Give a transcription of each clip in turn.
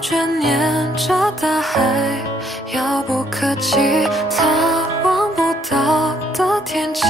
眷念着大海，遥不可及，他望不到的天际。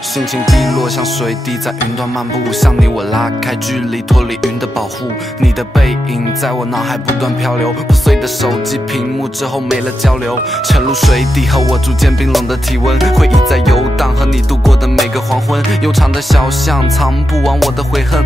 心情低落，像水滴在云端漫步，向你我拉开距离，脱离云的保护。你的背影在我脑海不断漂流，破碎的手机屏幕之后没了交流，沉入水底和我逐渐冰冷的体温，回忆在游荡，和你度过的每个黄昏。悠长的小巷，藏不完我的悔恨，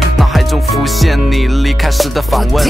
中浮现你离开时的访问。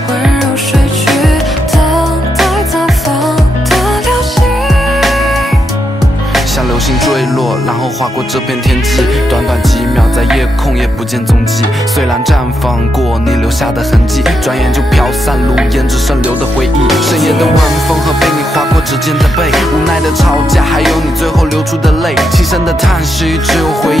划过这片天际，短短几秒，在夜空也不见踪迹。虽然绽放过你留下的痕迹，转眼就飘散如烟，只剩留的回忆。深夜的晚风和被你划过指尖的背，无奈的吵架，还有你最后流出的泪，轻声的叹息，只有回忆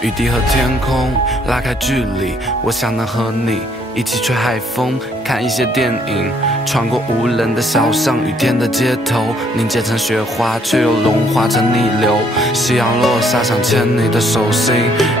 雨滴和天空拉开距离，我想能和你一起吹海风，看一些电影，穿过无人的小巷，雨天的街头凝结成雪花，却又融化成逆流。夕阳落下，想牵你的手心，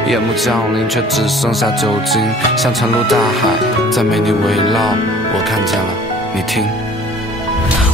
夜幕降临，却只剩下酒精，想沉入大海，再没你围绕，我看见了，你听。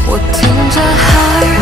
我听着海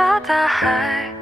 下大海。